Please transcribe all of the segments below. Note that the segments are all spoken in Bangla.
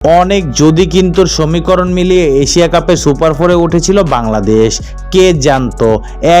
অনেক যদি কিন্তু সমীকরণ মিলিয়ে এশিয়া কাপে সুপার ফোরে উঠেছিল বাংলাদেশ। কে জানতো?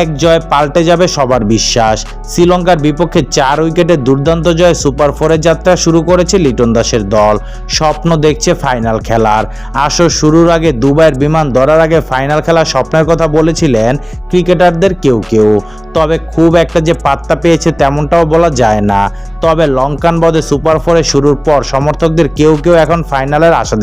এক জয় পাল্টে যাবে সবার বিশ্বাস। শ্রীলঙ্কার বিপক্ষে চার উইকেটে দুর্দান্ত জয়ে সুপার ফোরের যাত্রা শুরু করেছে লিটন দাসের দল। স্বপ্ন দেখছে ফাইনাল খেলার। আসর শুরুর আগে দুবাইয়ের বিমান ধরার আগে ফাইনাল খেলার স্বপ্নের কথা বলেছিলেন ক্রিকেটারদের কেউ কেউ। তবে খুব একটা যে পাত্তা পেয়েছে তেমনটাও বলা যায় না। তবে লঙ্কান বদে সুপার ফোরে শুরুর পর সমর্থকদের কেউ কেউ এখন ফাইনালের আশা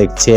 দেখছে।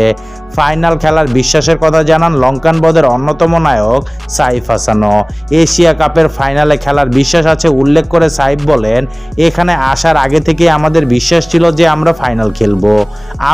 ফাইনাল খেলার বিশ্বাসের কথা জানান লঙ্কান বদের অন্যতম নায়ক সাইফ হাসানো এশিয়া কাপের ফাইনালে খেলার বিশ্বাস আছে উল্লেখ করে সাইফ বলেন, এখানে আসার আগে থেকে আমাদের বিশ্বাস ছিল যে আমরা ফাইনাল খেলব।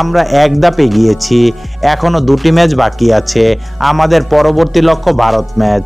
আমরা এক ধাপ এগিয়েছি, এখনও দুটি ম্যাচ বাকি আছে। আমাদের পরবর্তী লক্ষ্য ভারত ম্যাচ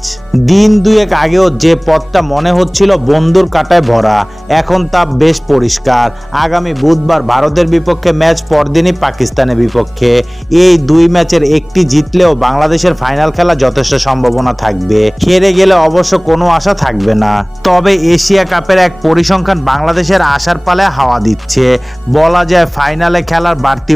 দিন দুয়েক আগেও যে পথটা মনে হচ্ছিল বন্ধুর কাটায় ভরা। এখন তা বেশ পরিষ্কার। আগামী বুধবার ভারতের বিপক্ষে ম্যাচ পরদিনই পাকিস্তানের বিপক্ষে। এই দুই ম্যাচের একটি জিতলেও বাংলাদেশের ফাইনাল খেলা যথেষ্ট সম্ভাবনা থাকবে। হেরে গেলে অবশ্য কোনো আশা থাকবে না। তবে এশিয়া কাপের এক পরিসংখ্যান বাংলাদেশের আশার পালে হাওয়া দিচ্ছে। বলা যায় ফাইনালে খেলার বাড়তি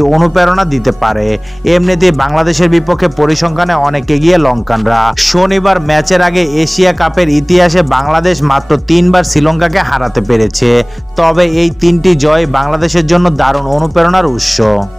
অনুপ্রেরণা দিতে পারে। এমনিতেই বাংলাদেশের বিপক্ষে পরিসংখ্যানে অনেক এগিয়ে লঙ্কানরা। শনিবার ম্যাচের আগে এশিয়া কাপের ইতিহাসে বাংলাদেশ মাত্র তিনবার শ্রীলঙ্কাকে হারাতে পেরেছে। তবে এই তিনটি জয় বাংলাদেশের জন্য দারুণ অনুপ্রেরণার উৎস।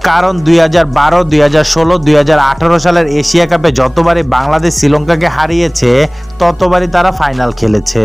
কারণ দুই হাজার বারো, দুই হাজার ষোলো, দুই হাজার আঠারো সালের এশিয়া কাপে যতবারই বাংলাদেশ শ্রীলঙ্কাকে হারিয়েছে, ততবারই তারা ফাইনাল খেলেছে।